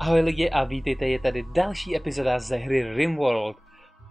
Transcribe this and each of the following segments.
Ahoj lidi a vítejte, je tady další epizoda ze hry Rimworld.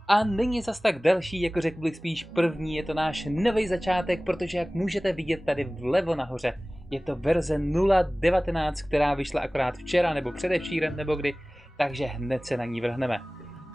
A není zas tak další, jako řekl bych spíš první, je to náš nový začátek, protože jak můžete vidět tady vlevo nahoře, je to verze 0.19, která vyšla akorát včera nebo předevčírem nebo kdy, takže hned se na ní vrhneme.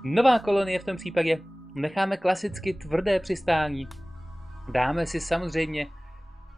Nová kolonie v tom případě necháme klasicky tvrdé přistání, dáme si samozřejmě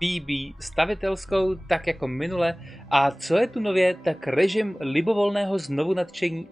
BB stavitelskou, tak jako minule. A co je tu nově, tak režim libovolného znovu nadšení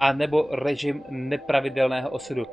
a nebo režim nepravidelného osudu.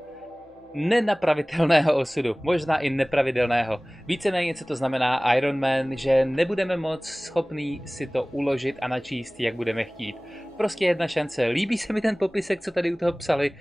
Nenapravitelného osudu, možná i nepravidelného. Víceméně, co to znamená Iron Man, že nebudeme moc schopný si to uložit a načíst, jak budeme chtít. Prostě jedna šance. Líbí se mi ten popisek, co tady u toho psali.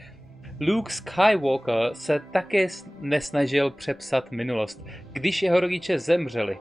Luke Skywalker se také nesnažil přepsat minulost, když jeho rodiče zemřeli.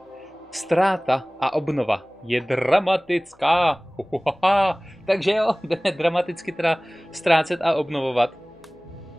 Ztráta a obnova je dramatická. Uhaha. Takže jo, jdeme dramaticky teda ztrácet a obnovovat.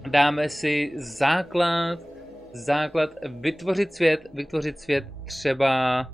Dáme si základ, základ vytvořit svět, vytvořit svět třeba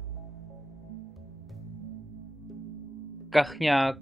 kachňák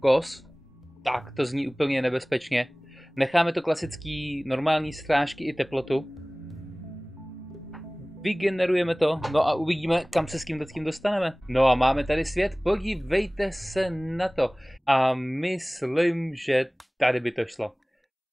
kos. Tak, to zní úplně nebezpečně. Necháme to klasický normální strážky i teplotu vygenerujeme to, no a uvidíme, kam se s tím tím dostaneme. No a máme tady svět, podívejte se na to. A myslím, že tady by to šlo.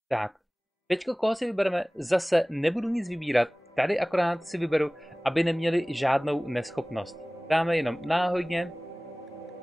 Tak, teďko koho si vybereme? Zase nebudu nic vybírat, tady akorát si vyberu, aby neměli žádnou neschopnost. Dáme jenom náhodně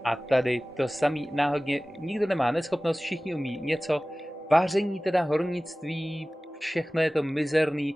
a tady to samý náhodně, nikdo nemá neschopnost, všichni umí něco. Váření teda hornictví, všechno je to mizerný,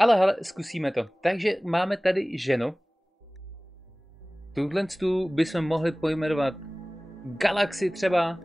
ale hele, zkusíme to. Takže máme tady ženu. Tuhle tu bychom mohli pojmenovat Galaxy třeba.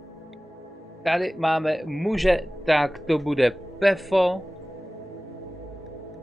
Tady máme muže, tak to bude Pefo.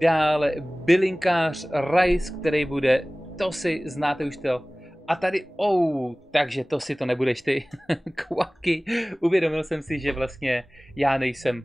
Dále bylinkář Rice, který bude, to si znáte už to. A tady, oh, takže to si to nebudeš ty, kvaky. Uvědomil jsem si, že vlastně já nejsem,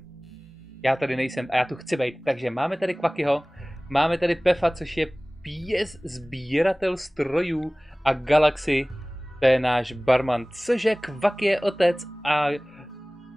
já tady nejsem a já tu chci být. Takže máme tady Kvakyho, Máme tady Pefa, což je pěs sbíratel strojů a Galaxy, to je náš barman, cože Kvak je otec a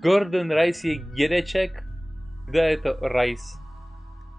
Gordon Rice je dědeček. Kde je to Rice?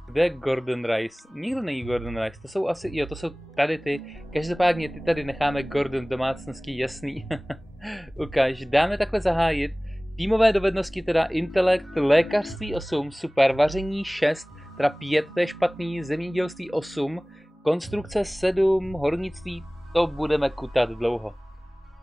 Kde je Gordon Rice? Nikdo není Gordon Rice, to jsou asi, jo, to jsou tady ty. Každopádně ty tady necháme Gordon domácnosti, jasný. Ukáž, dáme takhle zahájit. Týmové dovednosti teda intelekt, lékařství 8, super, vaření 6, teda 5, to je špatný, zemědělství 8, konstrukce 7, hornictví, to budeme kutat dlouho.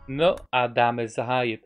No a dáme zahájit.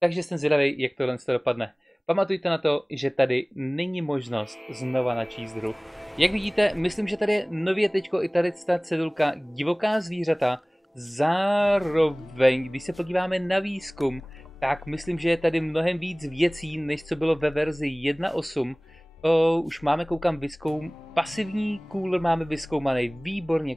Takže jsem zvědavý, jak tohle dopadne. Pamatujte na to, že tady není možnost znova načíst hru. Jak vidíte, myslím, že tady je nově teďko i tady ta cedulka divoká zvířata. Zároveň, když se podíváme na výzkum, tak myslím, že je tady mnohem víc věcí, než co bylo ve verzi 1.8 Uh, už máme, koukám, vyskoum... pasivní cooler máme vyskoumaný, výborně,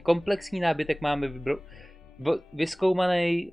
komplexní nábytek máme vybro... vyskoumaný,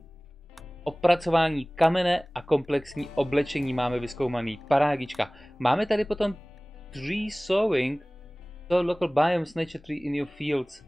opracování kamene a komplexní oblečení máme vyskoumaný, parágička. Máme tady potom tree sowing, to local biomes nature tree in your fields.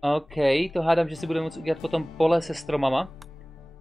OK, to hádám, že si budeme moct udělat potom pole se stromama.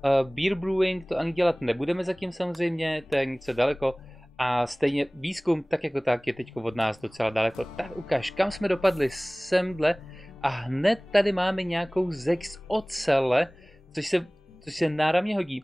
Uh, beer brewing to ani dělat nebudeme zatím samozřejmě, to je něco daleko. A stejně výzkum, tak jako tak, je teď od nás docela daleko. Tak ukáž, kam jsme dopadli semhle a hned tady máme nějakou zex ocele, což se, což se náramně hodí.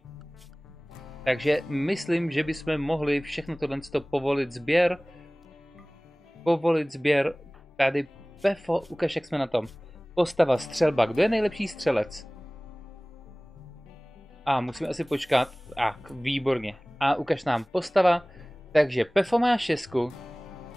Takže myslím, že bychom mohli všechno tohle povolit sběr. Povolit sběr. Tady Pefo, ukáž, jak jsme na tom. Postava střelba. Kdo je nejlepší střelec? A musíme asi počkat. A výborně. A ukaž nám postava. Takže Pefo má šestku,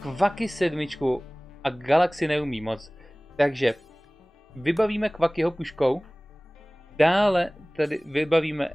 Kvaky sedmičku a Galaxy neumí moc. Takže vybavíme Kvakyho puškou, dále tady vybavíme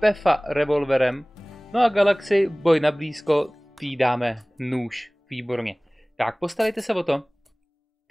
Pefa revolverem, no a Galaxy boj na blízko, tý dáme nůž, výborně. Tak postarejte se o to.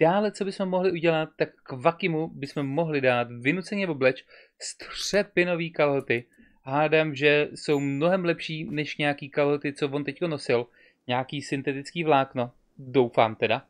Dále, co bychom mohli udělat, tak Kvakimu bychom mohli dát vynuceně obleč střepinový kalhoty, hádám, že jsou mnohem lepší než nějaký kalhoty, co on teď nosil. Nějaký syntetický vlákno. Doufám teda.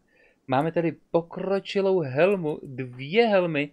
Máme tady pokročilou helmu, dvě helmy,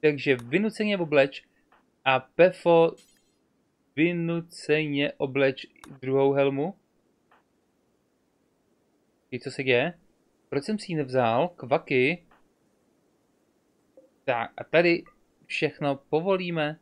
takže vynuceně obleč a Pefo vynuceně obleč druhou helmu. I co se děje? Proč jsem si ji nevzal? Kvaky. Tak a tady všechno povolíme.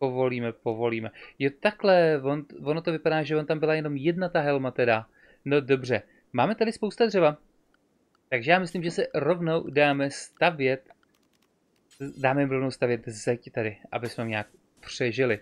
Povolíme, povolíme. Jo takhle, on, ono to vypadá, že on tam byla jenom jedna ta helma teda. No dobře, máme tady spousta dřeva. Takže já myslím, že se rovnou dáme stavět, dáme jim rovnou stavět zeď tady, aby jsme nějak přežili.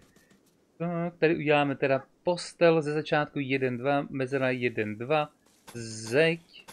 No, tady uděláme teda postel ze začátku 1, 2, mezera 1, 2, zeď.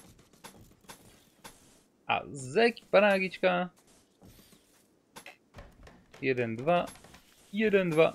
A zeď, panágička. 1, 2, 1, 2.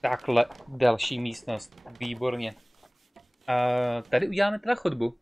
Takhle, další místnost, výborně. A tady uděláme teda chodbu.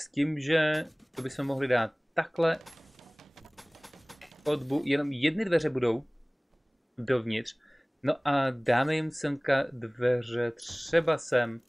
S tím, že to bychom mohli dát takhle chodbu, jenom jedny dveře budou dovnitř. No a dáme jim semka dveře třeba sem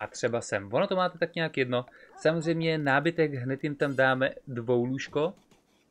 a třeba sem. Ono to máte tak nějak jedno. Samozřejmě nábytek hned jim tam dáme dvou lůžko,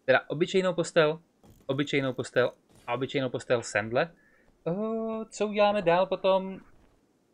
teda obyčejnou postel, obyčejnou postel a obyčejnou postel semdle. co uděláme dál potom?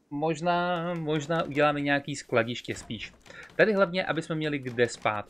Možná, možná uděláme nějaký skladiště spíš. Tady hlavně, aby jsme měli kde spát.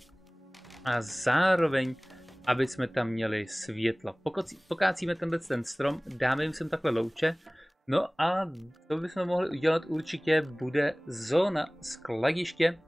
A zároveň, aby jsme tam měli světlo. Pokud pokácíme tenhle ten strom, dáme jim sem takhle louče. No a to bychom mohli udělat určitě, bude zóna skladiště.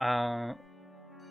A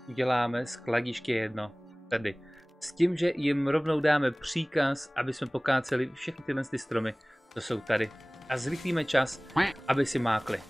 uděláme skladiště jedno tady. S tím, že jim rovnou dáme příkaz, aby jsme pokáceli všechny tyhle ty stromy, to jsou tady. A zrychlíme čas, aby si mákli.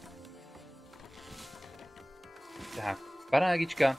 Tak, parágička.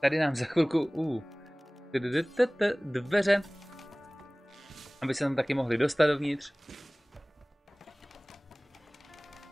Tady nám za chvilku, uh, dveře, aby se tam taky mohli dostat dovnitř.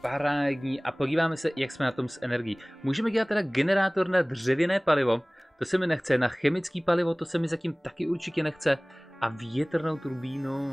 Parádní. A podíváme se, jak jsme na tom s energií. Můžeme dělat teda generátor na dřevěné palivo, to se mi nechce. Na chemický palivo to se mi zatím taky určitě nechce. A větrnou turbínu,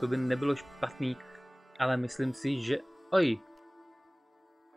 to by nebylo špatný. Ale myslím si, že... Oj!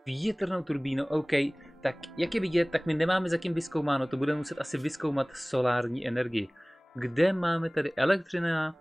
Větrnou turbínu, OK. Tak jak je vidět, tak my nemáme zatím vyskoumáno. To budeme muset asi vyskoumat solární energii. Kde máme tady elektřina,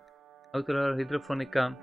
autorová hydrofonika,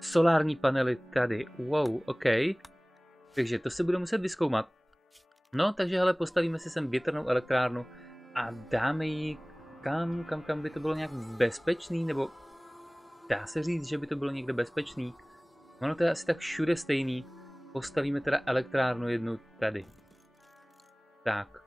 solární panely tady. Wow, OK. Takže to se bude muset vyskoumat. No, takže hele, postavíme si sem větrnou elektrárnu a dáme ji kam, kam, kam by to bylo nějak bezpečný, nebo dá se říct, že by to bylo někde bezpečný. Ono to je asi tak všude stejný. Postavíme teda elektrárnu jednu tady. Tak.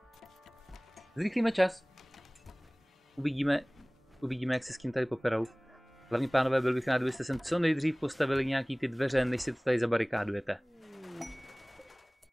Zrychlíme čas. Uvidíme, uvidíme, jak se s tím tady poperou. Hlavně pánové, byl bych rád, kdybyste sem co nejdřív postavili nějaký ty dveře, než si to tady zabarikádujete.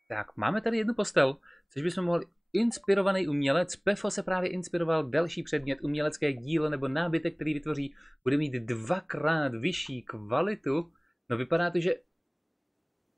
Tak, máme tady jednu postel, což bychom mohli inspirovaný umělec. Pefo se právě inspiroval další předmět, umělecké dílo nebo nábytek, který vytvoří, bude mít dvakrát vyšší kvalitu. No vypadá to, že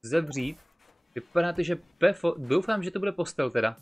zavřít. Vypadá to, že Pefo, doufám, že to bude postel teda.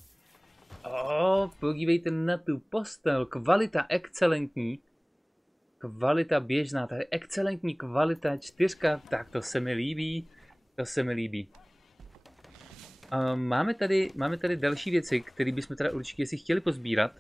O, podívejte na tu postel, kvalita excelentní. Kvalita běžná, tady excelentní kvalita, čtyřka, tak to se mi líbí, to se mi líbí. Máme, tady, máme tady další věci, které bychom teda určitě si chtěli pozbírat.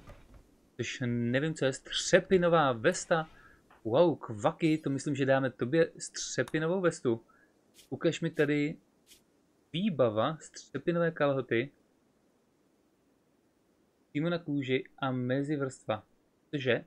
Což nevím, co je střepinová vesta. Wow, kvaky, to myslím, že dáme tobě střepinovou vestu. Ukaž mi tady výbava, střepinové kalhoty, přímo na kůži a mezivrstva. Cože?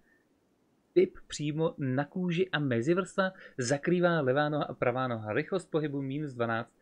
Typ přímo na kůži a mezivrstva zakrývá levá noha a pravá noha. Rychlost pohybu minus 12.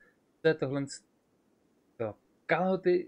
To je tohle kalhoty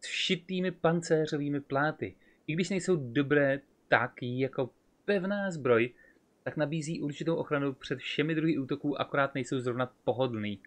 s šitými pancéřovými pláty. I když nejsou dobré tak jako pevná zbroj, tak nabízí určitou ochranu před všemi druhy útoků, akorát nejsou zrovna pohodlný.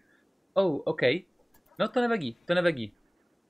Oh, OK. No to nevadí, to nevadí.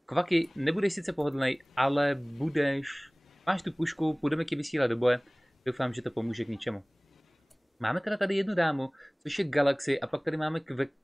Kvaky, nebudeš sice pohodlný, ale budeš... Máš tu pušku, půjdeme ti vysílat do boje. Doufám, že to pomůže k ničemu. Máme teda tady jednu dámu, což je Galaxy, a pak tady máme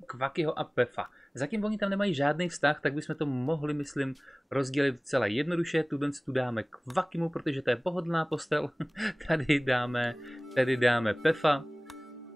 Kvakyho a Pefa. Zatím oni tam nemají žádný vztah, tak bychom to mohli, myslím, rozdělit celé jednoduše. Tu tu dáme Kvakimu, protože to je pohodlná postel. tady dáme, tady dáme Pefa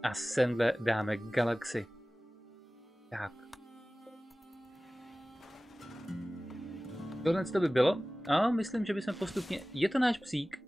a semhle dáme Galaxy. Tak. Tohle to by bylo. A myslím, že bychom postupně... Je to náš psík,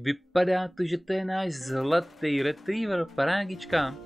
Vypadá to, že to je náš zlatý retriever, parágička.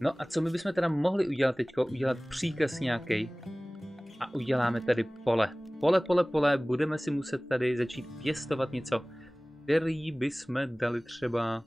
No a co my bychom teda mohli udělat teďko? Udělat příkaz nějaký. A uděláme tady pole. Pole, pole, pole, budeme si muset tady začít pěstovat něco, který bychom dali třeba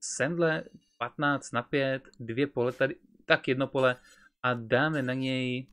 semhle 15 na 5, dvě pole tady, tak jedno pole a dáme na něj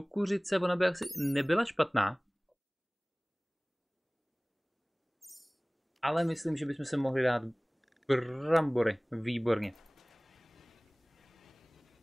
kukuřice, ona by asi nebyla špatná. Ale myslím, že bychom se mohli dát brambory, výborně.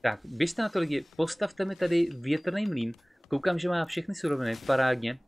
Tak, běžte na to lidi, postavte mi tady větrný mlín. Koukám, že má všechny suroviny, parádně.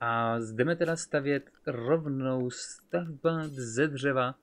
A jdeme teda stavět rovnou stavba ze dřeva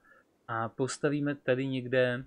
a postavíme tady někde,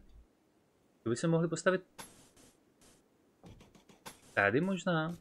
to by se mohli postavit tady možná,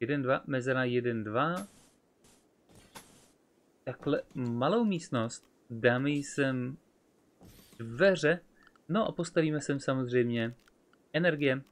1, 2, mezera 1, 2, takhle malou místnost, dáme jí sem dveře, no a postavíme sem samozřejmě energie.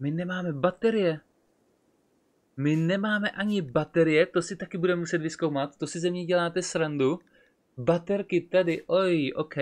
My nemáme baterie. My nemáme ani baterie, to si taky budeme muset vyzkoumat, to si ze mě děláte srandu. Baterky tady, oj, ok.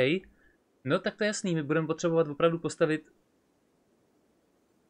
No tak to je jasný, my budeme potřebovat opravdu postavit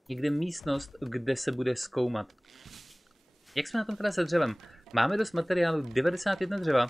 někde místnost, kde se bude zkoumat. Jak jsme na tom teda se dřevem? Máme dost materiálu, 91 dřeva.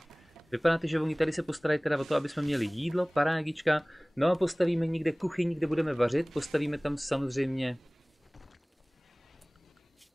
Vypadá to, že oni tady se postarají teda o to, aby jsme měli jídlo, parágička. No a postavíme někde kuchyň, kde budeme vařit. Postavíme tam samozřejmě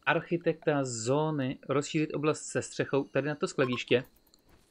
architekta zóny, rozšířit oblast se střechou, tady na to skladiště,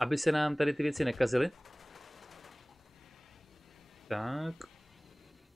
aby se nám tady ty věci nekazily. Tak.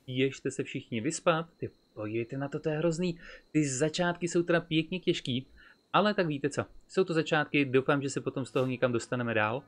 Ještě se všichni vyspat. Ty podívejte na to, to je hrozný. Ty začátky jsou teda pěkně těžký, ale tak víte co. Jsou to začátky, doufám, že se potom z toho někam dostaneme dál.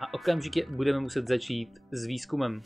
A okamžitě budeme muset začít s výzkumem.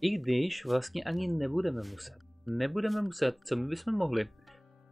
I když vlastně ani nebudeme muset. Nebudeme muset, co my bychom mohli,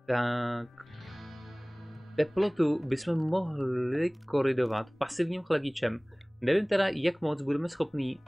tak teplotu bychom mohli koridovat pasivním chladičem. Nevím teda, jak moc budeme schopní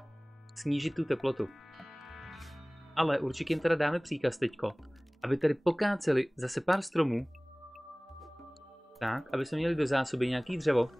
snížit tu teplotu. Ale určitě jim teda dáme příkaz teďko, aby tady pokáceli zase pár stromů, tak, aby jsme měli do zásoby nějaký dřevo.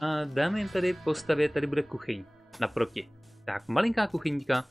A dáme jim tady postavit, tady bude kuchyň naproti. Tak, malinká kuchyňka,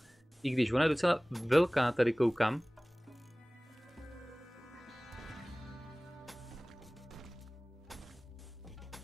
i když ona je docela velká, tady koukám.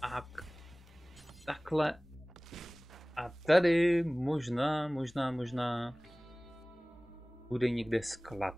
A takhle. A tady možná, možná, možná bude někde sklad.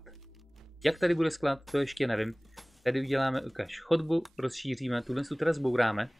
Jak tady bude sklad, to ještě nevím. Tady uděláme ukaž chodbu, rozšíříme, tuhle tu teda zbouráme.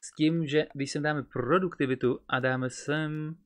S tím, že když sem dáme produktivitu a dáme sem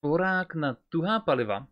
sporák na tuhá paliva,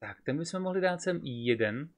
tak ten bychom mohli dát sem jeden,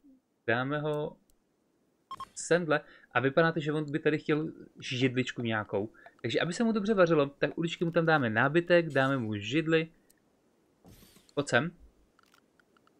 dáme ho semhle a vypadá to, že on by tady chtěl židličku nějakou. Takže aby se mu dobře vařilo, tak určitě mu tam dáme nábytek, dáme mu židli. Pojď sem.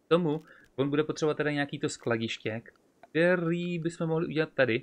Tomu on bude potřebovat teda nějaký to skladiště, který bychom mohli udělat tady.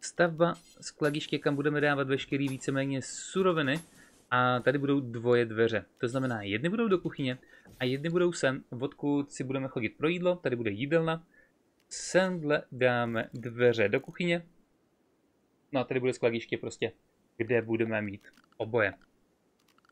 Stavba skladiště, kam budeme dávat veškerý víceméně suroviny. A tady budou dvoje dveře. To znamená, jedny budou do kuchyně a jedny budou sem, odkud si budeme chodit pro jídlo. Tady bude jídelna. Semhle dáme dveře do kuchyně. No a tady bude skladiště prostě, kde budeme mít oboje.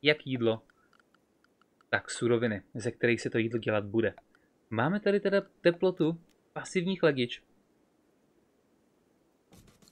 Jak jídlo, tak suroviny, ze kterých se to jídlo dělat bude. Máme tady teda teplotu, pasivní chladič.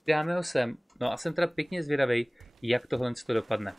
Dáme ho sem. No a jsem teda pěkně zvědavý, jak tohle to dopadne.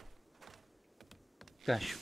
Kaž.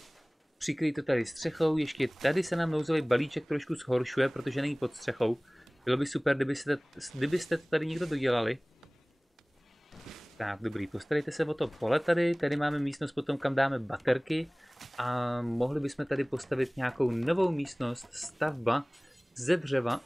Přikryj to tady střechou, ještě tady se nám nouzový balíček trošku zhoršuje, protože není pod střechou. Bylo by super, kdybyste, kdybyste to tady někdo dodělali. Tak, dobrý, postarejte se o to pole tady. Tady máme místnost potom, kam dáme baterky. A mohli bychom tady postavit nějakou novou místnost, stavba ze dřeva.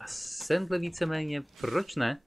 A semhle víceméně, proč ne,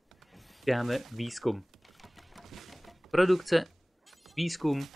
dáme výzkum. Produkce, výzkum,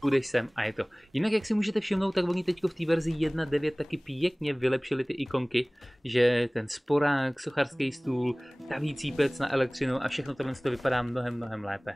půjdeš sem a je to. Jinak jak si můžete všimnout, tak oni teď v té verzi 1.9 taky pěkně vylepšili ty ikonky, že ten sporák, socharský stůl, tavící pec na elektřinu a všechno tohle to vypadá mnohem, mnohem lépe.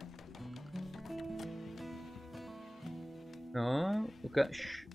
No, ukáž.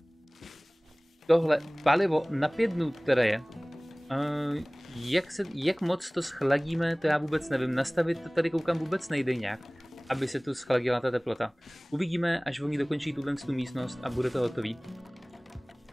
tohle palivo na pět dnů, které je, uh, jak, se, jak moc to schladíme, to já vůbec nevím. Nastavit to tady koukám vůbec nejde nějak, aby se tu schladila ta teplota. Uvidíme, až oni dokončí tuhle tu místnost a bude to hotový.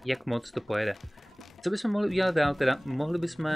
Jak moc to pojede. Co bychom mohli udělat dál teda? Mohli bychom...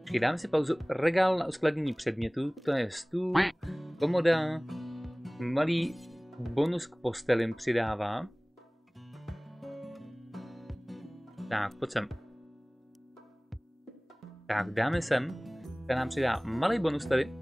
Počkej, dáme si pauzu. Regál na uskladnění předmětu, to je stůl, komoda, malý bonus k postelím přidává. Tak, pojď sem. Tak, dáme sem, která nám přidá malý bonus tady.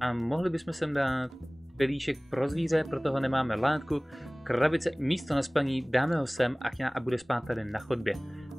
A mohli bychom sem dát pelíšek pro zvíře, pro toho nemáme látku, krabice, místo na spaní, dáme ho sem a, a bude spát tady na chodbě.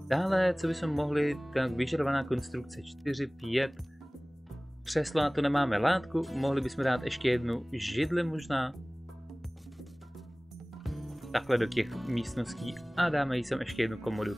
Dále, co bychom mohli, tak vyžadovaná konstrukce 4, 5, křeslo, na to nemáme látku, mohli bychom dát ještě jednu židli možná, takhle do těch místností a dáme jí sem ještě jednu komodu.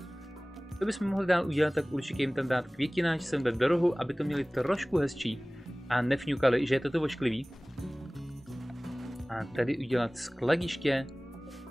Co bychom mohli dál udělat, tak určitě jim tam dát květináč sem do rohu, aby to měli trošku hezčí a nefňukali, že je to to vošklivý. A tady udělat skladiště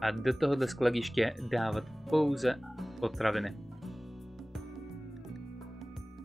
a do tohohle skladiště dávat pouze potraviny.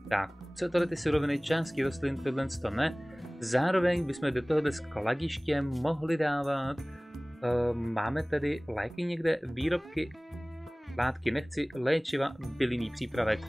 Tak, co tohle ty suroviny, části rostlin, tohle to ne. Zároveň bychom do tohohle skladiště mohli dávat, máme tady léky někde, výrobky látky nechci, léčiva, bylinný přípravek.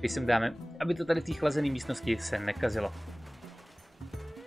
Ty sem dáme, aby to tady v té chlazené místnosti se nekazilo.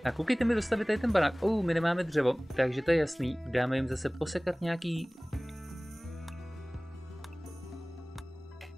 A koukejte mi dostavit tady ten barák. Oh, my nemáme dřevo, takže to je jasný. Dáme jim zase posekat nějaký...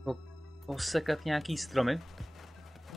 Po, posekat nějaký stromy.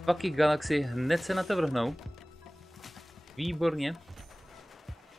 Paky Galaxy hned se na to vrhnou. Výborně.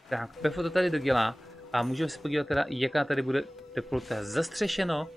Tak, Pefo to tady dodělá. A můžeme se podívat teda, jaká tady bude teplota. Zastřešeno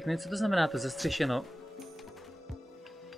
Pěkně, co to znamená to zastřešeno?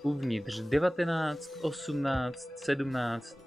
Uvnitř 19, 18, 17.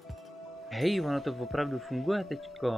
Hej, ono to opravdu funguje teďko.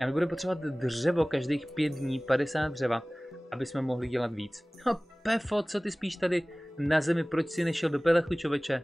A my budeme potřebovat dřevo každých pět dní, 50 dřeva, aby jsme mohli dělat víc. No, Pefo, co ty spíš tady na zemi, proč si nešel do pelechu, čověče?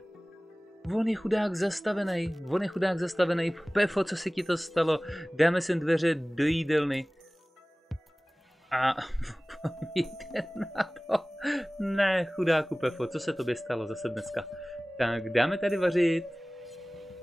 On je chudák zastavený, on je chudák zastavený. Pefo, co se ti to stalo? Dáme sem dveře do jídelny. A jde na to. Ne, chudáku Pefo, co se tobě stalo zase dneska? Tak dáme tady vařit.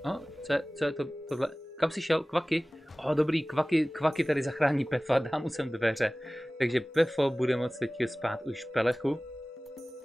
O, co je, co je to, tohle? Kam jsi šel? Kvaky? O, dobrý, kvaky, kvaky tady zachrání Pefa, dám mu sem dveře. Takže Pefo bude moct teď spát už pelechu.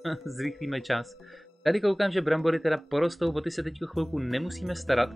Zrychlíme čas. Tady koukám, že brambory teda porostou, o ty se teď chvilku nemusíme starat.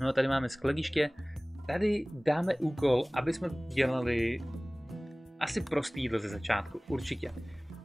No, tady máme skladiště. Tady dáme úkol, aby jsme dělali asi prostý jídlo ze začátku, určitě.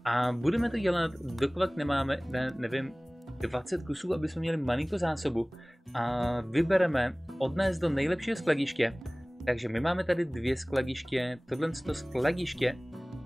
A budeme to dělat, dokud nemáme, ne, nevím, 20 kusů, aby jsme měli malinko zásobu a vybereme odnést do nejlepšího skladiště. Takže my máme tady dvě skladiště, tohle to skladiště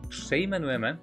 přejmenujeme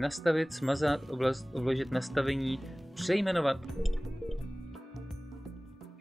nastavit, smazat, oblast, obložit nastavení, přejmenovat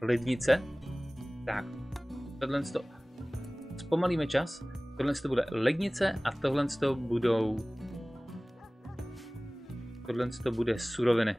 lednice. Tak, tohle to zpomalíme čas. Tohle to bude lednice a tohle to budou tohle to bude suroviny.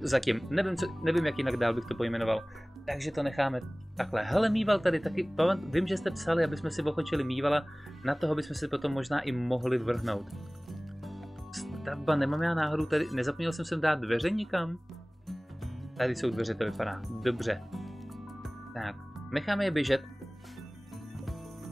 Zatím. Nevím, co, nevím, jak jinak dál bych to pojmenoval. Takže to necháme takhle. Hele, mýval tady taky, vím, že jste psali, aby jsme si ochočili mývala, na toho bychom si potom možná i mohli vrhnout. Stavba, nemám já náhodou tady, nezapomněl jsem sem dát dveře nikam? Tady jsou dveře, to vypadá dobře. Tak, necháme je běžet,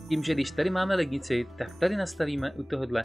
tím, že když tady máme lednici, tak tady nastavíme u tohohle,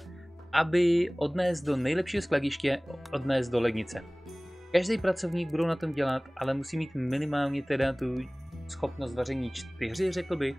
aby odnést do nejlepšího skladiště, odnést do lednice. Každý pracovník budou na tom dělat, ale musí mít minimálně teda tu schopnost vaření 4, řekl bych.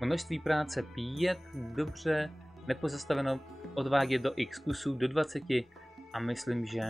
Množství práce 5, dobře, nepozastaveno odvádět do x kusů, do 20 a myslím, že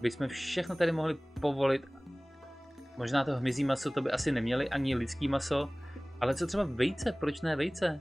bychom všechno tady mohli povolit. Možná to hmyzí maso to by asi neměli, ani lidský maso. Ale co třeba vejce? Proč ne vejce?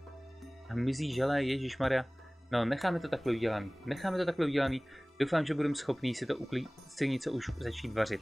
Hmyzí želé, Ježíš Maria. No, necháme to takhle udělaný. Necháme to takhle udělaný. Doufám, že budeme schopní si to uklí, si něco už začít vařit.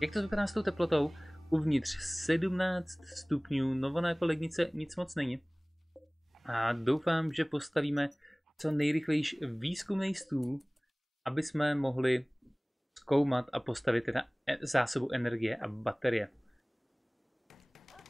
Jak to vypadá s tou teplotou? Uvnitř 17 stupňů, novo jako lednice nic moc není. A doufám, že postavíme co nejrychlejší výzkumný stůl, aby jsme mohli zkoumat a postavit teda e- zásobu energie a baterie.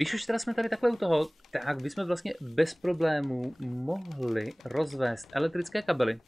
Když už teda jsme tady takhle u toho, tak bychom vlastně bez problémů mohli rozvést elektrické kabely,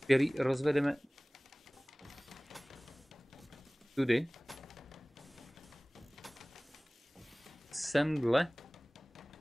který rozvedeme tudy, semhle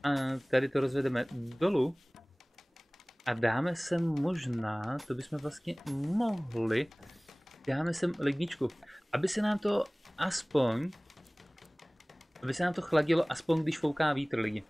a tady to rozvedeme dolů. A dáme sem možná, to bychom vlastně mohli, dáme sem ledničku, aby se nám to aspoň, aby se nám to chladilo aspoň, když fouká vítr lidi.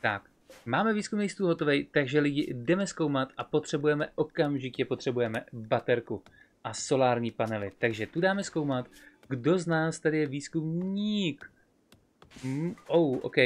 Tak, máme výzkumný stůl hotový, takže lidi jdeme zkoumat a potřebujeme okamžitě potřebujeme baterku a solární panely. Takže tu dáme zkoumat, kdo z nás tady je výzkumník. Mm, oh, OK.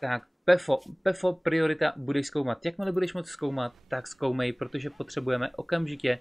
Tak, PEFO, PEFO priorita budeš zkoumat. Jakmile budeš moct zkoumat, tak zkoumej, protože potřebujeme okamžitě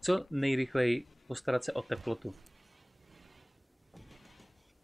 co nejrychleji postarat se o teplotu.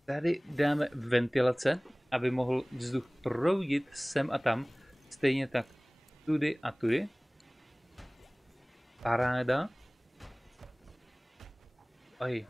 Tady dáme ventilace, aby mohl vzduch proudit sem a tam. Stejně tak tudy a tudy. Paráda. Oj,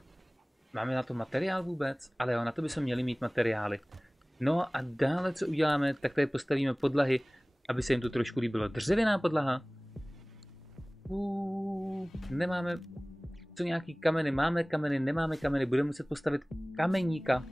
máme na to materiál vůbec? Ale jo, na to bychom měli mít materiály. No a dále, co uděláme, tak tady postavíme podlahy, aby se jim tu trošku líbilo. Dřevěná podlaha. Uuu, nemáme co nějaký kameny, máme kameny, nemáme kameny, budeme muset postavit kameníka.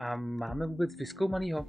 A máme vůbec vyskoumanýho?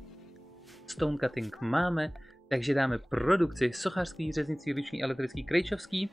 Stone cutting máme, takže dáme produkci sochařský, řeznický, ruční, elektrický, krejčovský,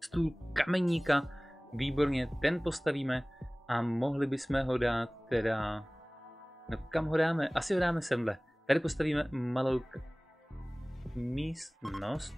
stůl kameníka, výborně, ten postavíme a mohli bychom ho dát teda, no kam ho dáme? Asi ho dáme semhle. Tady postavíme malou místnost,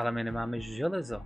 ale my nemáme železo.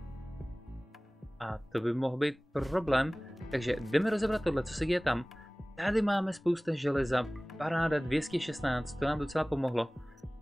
A to by mohl být problém, takže jdeme rozebrat tohle, co se děje tam. Tady máme spousta železa, paráda 216, to nám docela pomohlo.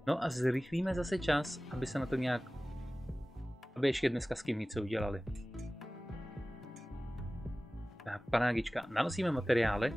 No a zrychlíme zase čas, aby se na to nějak, aby ještě dneska s kým něco udělali. Tak, panágička, nanosíme materiály.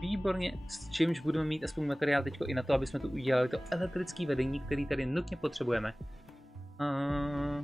Výborně, s čímž budeme mít aspoň materiál teď i na to, aby jsme tu udělali to elektrické vedení, který tady nutně potřebujeme. A...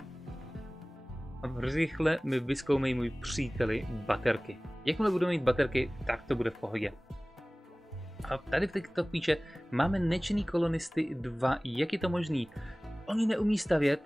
Rychle mi vyzkoumejí můj příteli baterky. Jakmile budeme mít baterky, tak to bude v pohodě. A tady v TikTok píše, máme nečinný kolonisty 2, jak je to možný? Oni neumí stavět?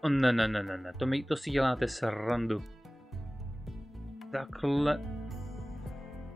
Oh, ne, ne, ne, ne, ne, to, mi, to si děláte srandu. Takhle.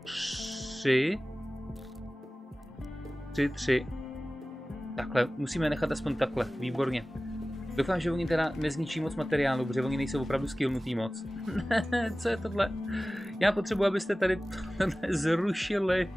Tři. Tři, tři. Takhle, musíme nechat aspoň takhle, výborně. Doufám, že oni teda nezničí moc materiálu, protože oni nejsou opravdu skillnutý moc. Co je tohle? Já potřebuji, abyste tady zrušili.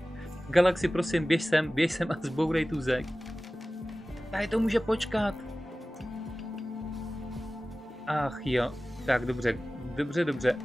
Galaxy, prosím, běž sem, běž sem a zbourej tu zeď. Tady to může počkat. Ach jo, tak dobře, dobře, dobře.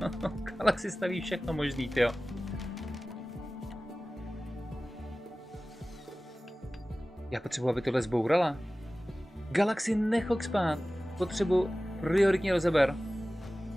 Galaxy staví všechno možný, jo. Já potřebuji, aby tohle zbourala. Galaxy nechok spát. Potřebuji prioritní rozeber.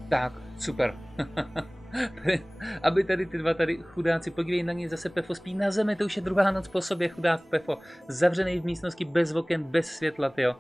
Tak, super. aby tady ty dva tady chudáci, podívej na ně, zase Pefo spí na zemi, to už je druhá noc po sobě, chudák Pefo. Zavřený v místnosti bez oken, bez světla, jo.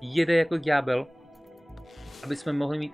Jede jako ďábel, aby jsme mohli mít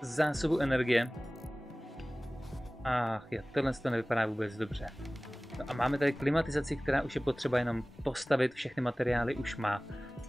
zásobu energie. Ach, jo, tohle to nevypadá vůbec dobře. No a máme tady klimatizaci, která už je potřeba jenom postavit, všechny materiály už má.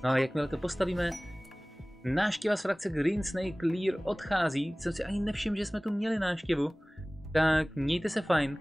No a jakmile to postavíme, náštěva z frakce Green Snake Lear odchází, co si ani nevšim, že jsme tu měli náštěvu. Tak mějte se fajn.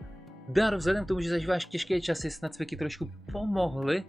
Dar, vzhledem k tomu, že zažíváš těžké časy, snad cviky trošku pomohly.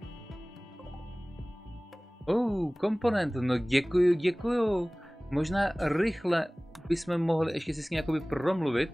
Oh, komponent, no děkuju, děkuju. Možná rychle bychom mohli ještě si s ním jakoby promluvit.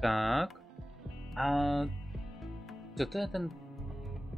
Tak. A co to je ten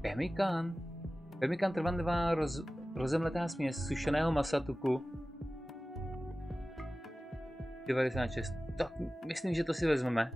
Pemikan? Pemikan trvanlivá roz, rozemletá směs sušeného masa tuku. 96. To, myslím, že to si vezmeme.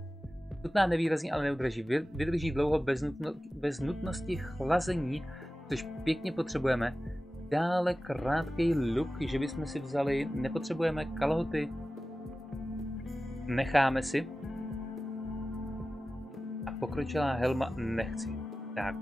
Chutná nevýrazně, ale neudrží. Vydrží dlouho bez, nutno, bez nutnosti chlazení, což pěkně potřebujeme. Dále krátký luk, že bychom si vzali, nepotřebujeme kalhoty, necháme si. Pokročilá helma nechci. Tak,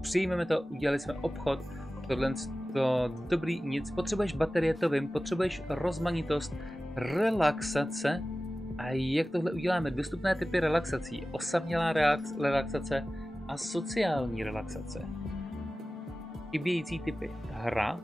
přijmeme to, udělali jsme obchod, Tohle to dobrý, nic. Potřebuješ baterie, to vím. Potřebuješ rozmanitost, relaxace. A jak tohle uděláme? Dostupné typy relaxací. Osamělá relaxace a sociální relaxace. Chybějící typy. Hra,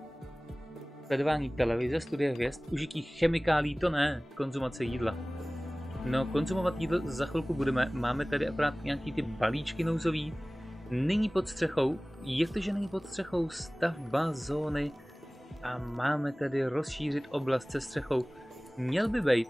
sledování televize, studie hvězd, užití chemikálí, to ne, konzumace jídla. No, konzumovat jídlo za chvilku budeme. Máme tady akorát nějaký ty balíčky nouzový. Není pod střechou. Jak to, že není pod střechou? Stavba zóny. A máme tady rozšířit oblast se střechou. Měl by být.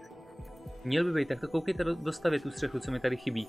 Měl by být, tak to koukejte dostavit tu střechu, co mi tady chybí.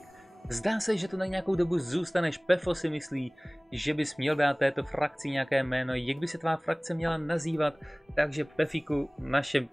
Zdá se, že tu na nějakou dobu zůstaneš. Pefo si myslí, že bys měl dát této frakci nějaké jméno. Jak by se tvá frakce měla nazývat? Takže Pefiku, naše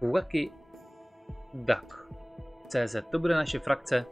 Wacky Duck. CZ, to bude naše frakce.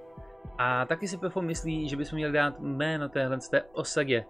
A taky si Pefo myslí, že bychom měli dát jméno téhle z té osadě.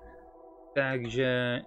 Takže...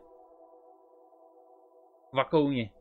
Vakouni.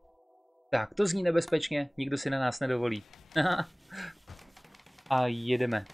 Tak, to zní nebezpečně, nikdo si na nás nedovolí. a jedeme.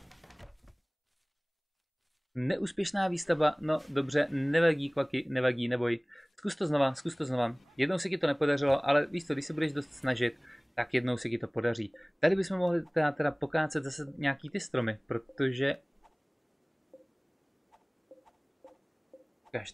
Neúspěšná výstava, no dobře, nevadí kvaky, nevadí, neboj. Zkus to znova, zkus to znova. Jednou se ti to nepodařilo, ale víš to, když se budeš dost snažit, tak jednou se ti to podaří. Tady bychom mohli teda, teda pokácet zase nějaký ty stromy, protože...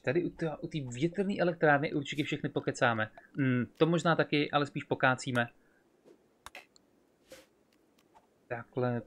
Tady u té větrné elektrárny určitě všechny pokecáme. Mm, to možná taky, ale spíš pokácíme. Takhle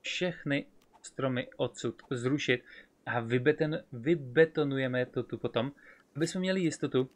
všechny stromy odsud zrušit a vybeten, vybetonujeme to tu potom, aby jsme měli jistotu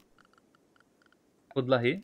podlahy,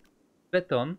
beton,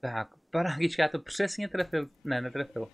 Tak, parágička, já to přesně trefil. Ne, netrefil.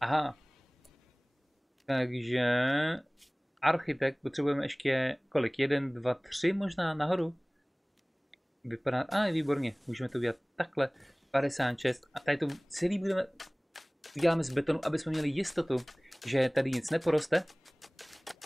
Aha. Takže architekt potřebujeme ještě kolik? Jeden, dva, tři možná nahoru. Vypadá, a je výborně, můžeme to udělat takhle. 56 a tady to celý budeme, děláme z betonu, aby jsme měli jistotu, že tady nic neporoste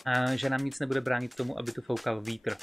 a že nám nic nebude bránit tomu, aby tu foukal vítr.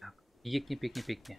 Tak, pěkně, pěkně, pěkně.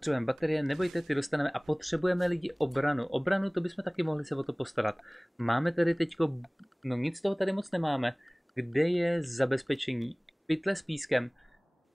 Potřebujeme baterie, nebojte, ty dostaneme a potřebujeme lidi obranu. Obranu, to bychom taky mohli se o to postarat. Máme tady teďko, no nic toho tady moc nemáme. Kde je zabezpečení? Pytle s pískem.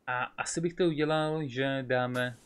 A asi bych to udělal, že dáme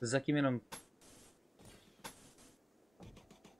zatím jenom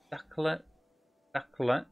takhle, takhle,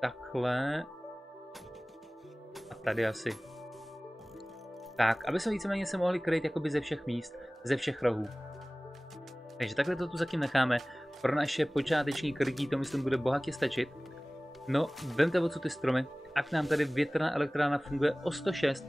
takhle a tady asi tak, aby jsme víceméně se mohli kryt jakoby ze všech míst, ze všech rohů. Takže takhle to tu zatím necháme. Pro naše počáteční krytí to myslím bude bohatě stačit. No, vemte odsud ty stromy. Ať nám tady větrná elektrárna funguje o 106.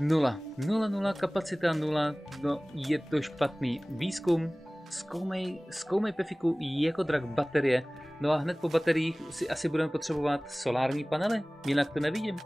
0. 0, 0, kapacita 0. No, je to špatný. Výzkum. Zkoumej, zkoumej Pefiku jako drak baterie. No a hned po bateriích si asi budeme potřebovat solární panely. Jinak to nevidím.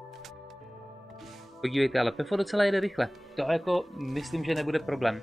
Podívejte, ale Pefo docela jede rychle. To jako myslím, že nebude problém.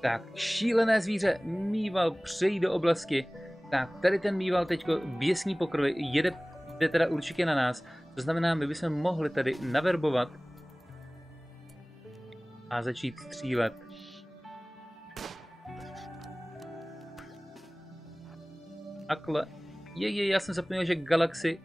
Tak, šílené zvíře, mýval, přejí do oblasti. Tak, tady ten mýval teďko běsní pokrovi, jede, jde teda určitě na nás. To znamená, my bychom mohli tady naverbovat a začít střílet. Akle. Je, je, já jsem zapomněl, že Galaxy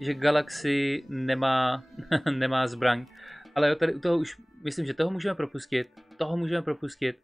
že Galaxy nemá, nemá zbraň. Ale tady u toho už, myslím, že toho můžeme propustit. Toho můžeme propustit.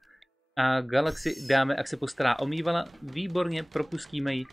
A Galaxy dáme, jak se postará omývala. Výborně, propustíme ji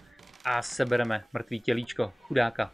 a sebereme mrtvý tělíčko. Chudáka.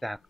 Tak.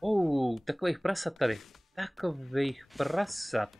Oh, takových prasat tady. Takových prasat.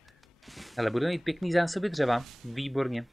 Ale budeme mít pěkný zásoby dřeva. Výborně.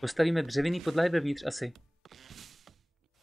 Postavíme dřevěný podlahy vevnitř asi.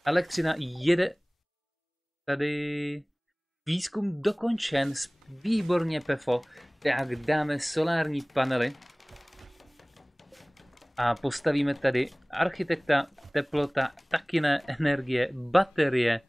Elektřina jede tady výzkum dokončen, výborně Pefo, tak dáme solární panely a postavíme tady architekta, teplota, taky ne, energie, baterie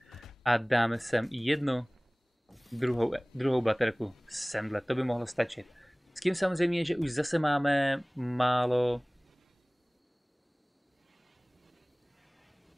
a dáme sem jednu druhou, druhou baterku semhle, to by mohlo stačit. S tím samozřejmě, že už zase máme málo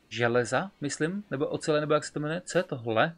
železa, myslím, nebo ocele, nebo jak se to jmenuje, co je tohle?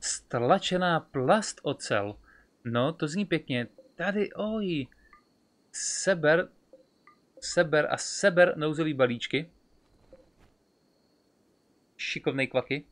Stlačená plast ocel. No, to zní pěkně. Tady, oj, seber, seber a seber nouzový balíčky. Šikovnej kvaky.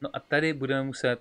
No a tady budeme muset,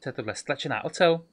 co je tohle, stlačená ocel.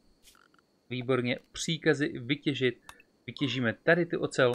Výborně, příkazy vytěžit. Vytěžíme tady ty ocel.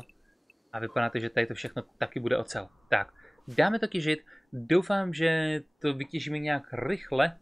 A vypadá to, že tady to všechno taky bude ocel. Tak, dáme to těžit. Doufám, že to vytěžíme nějak rychle.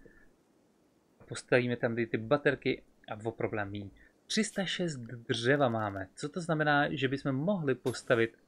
Postavíme tam ty baterky a o problém méně. 306 dřeva máme. Co to znamená, že bychom mohli postavit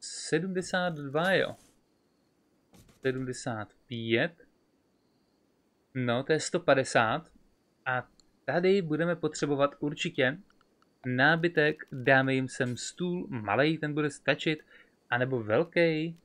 72, jo? 75. No, to je 150. A tady budeme potřebovat určitě nábytek. Dáme jim sem stůl, malý, ten bude stačit, anebo velký.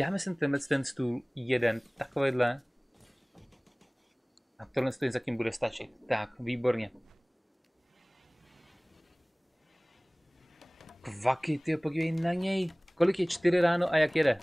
Dáme sem tenhle ten stůl, jeden, takovýhle. A tohle stůl zatím bude stačit. Tak, výborně. Kvaky, ty podívej na něj. Kolik je čtyři ráno a jak jede?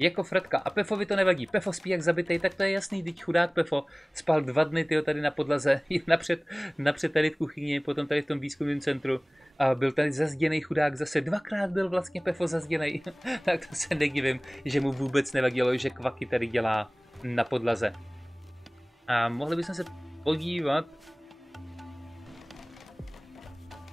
Jako Fredka. A Pefovi to nevadí. Pefo spí jak zabitej, tak to je jasný, teď chudák Pefo. Spal dva dny, tyjo, tady na podlaze, napřed, napřed tady v kuchyni, potom tady v tom výzkumném centru. A byl tady zazděný chudák zase. Dvakrát byl vlastně Pefo zazděný. tak to se nedivím, že mu vůbec nevadilo, že kvaky tady dělá na podlaze. A mohli bychom se podívat.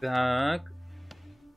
Tak.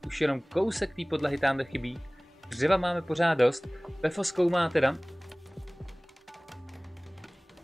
Už jenom kousek té podlahy tamhle chybí. Dřeva máme pořád dost. Pefo zkoumá teda.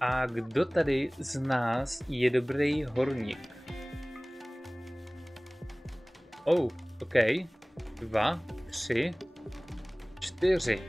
A kdo tady z nás je dobrý horník? Oh, OK. Dva, tři, čtyři.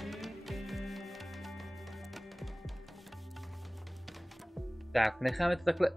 Tak, necháme to takhle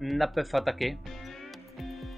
na Pefa taky.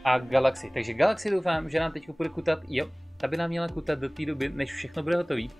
A Galaxy. Takže Galaxy doufám, že nám teď bude kutat. Jo, ta by nám měla kutat do té doby, než všechno bude hotový.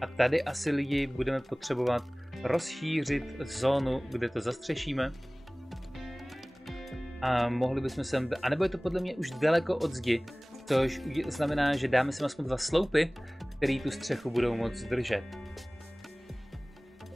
A tady asi lidi budeme potřebovat rozšířit zónu, kde to zastřešíme. A mohli bychom sem, a nebo je to podle mě už daleko od zdi, což znamená, že dáme sem aspoň dva sloupy, které tu střechu budou moc držet.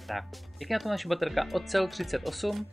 Tak, jak je na to naše baterka? Ocel 38.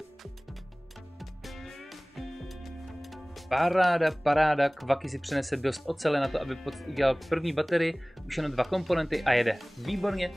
Paráda, paráda, Kvaky si přenese dost ocele na to, aby udělal první baterii, už jenom dva komponenty a jede. Výborně.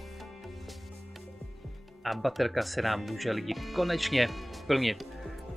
A baterka se nám může lidi konečně plnit.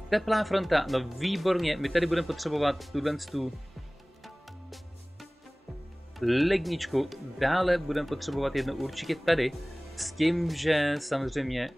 Teplá fronta, no výborně, my tady budeme potřebovat tuhle tu ledničku, dále budeme potřebovat jedno určitě tady, s tím, že samozřejmě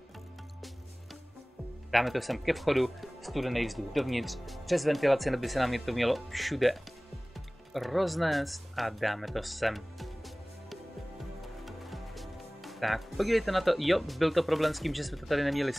dáme to sem ke vchodu, studený vzduch dovnitř, přes ventilaci by se nám to mělo všude roznést a dáme to sem. Tak, podívejte na to, jo, byl to problém s tím, že jsme to tady neměli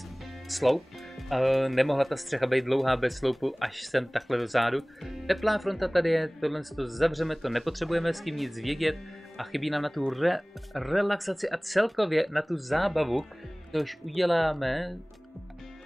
sloup, uh, nemohla ta střecha být dlouhá bez sloupu až sem takhle dozadu. Teplá fronta tady je, tohle to zavřeme, to nepotřebujeme s tím nic vědět, a chybí nám na tu re, relaxaci a celkově na tu zábavu, což uděláme.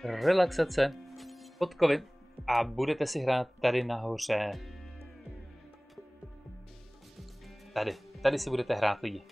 Relaxace podkovy a budete si hrát tady nahoře. Tady, tady si budete hrát lidi.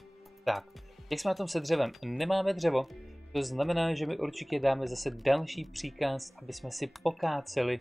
Tak, jak jsme na tom se dřevem? Nemáme dřevo, to znamená, že my určitě dáme zase další příkaz, aby jsme si pokáceli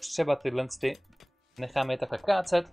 třeba tyhle ty. Necháme je takhle kácet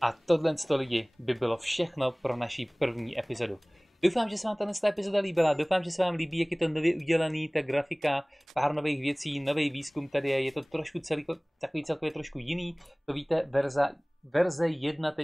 a tohle z lidi by bylo všechno pro naší první epizodu. Doufám, že se vám tato epizoda líbila, doufám, že se vám líbí, jak je to nově udělaný, ta grafika, pár nových věcí, nový výzkum tady je, je to trošku celý, takový celkově trošku jiný, to víte, verze, verze 1.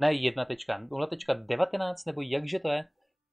ne 1.0.19 nebo jakže to je,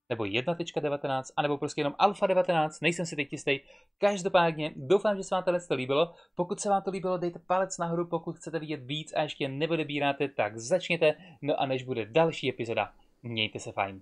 nebo 1.19, anebo prostě jenom Alpha 19, nejsem si teď jistý. Každopádně doufám, že se vám tohle líbilo. Pokud se vám to líbilo, dejte palec nahoru, pokud chcete vidět víc a ještě neodebíráte, tak začněte. No a než bude další epizoda, mějte se fajn.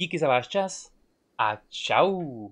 Díky za váš čas a čau.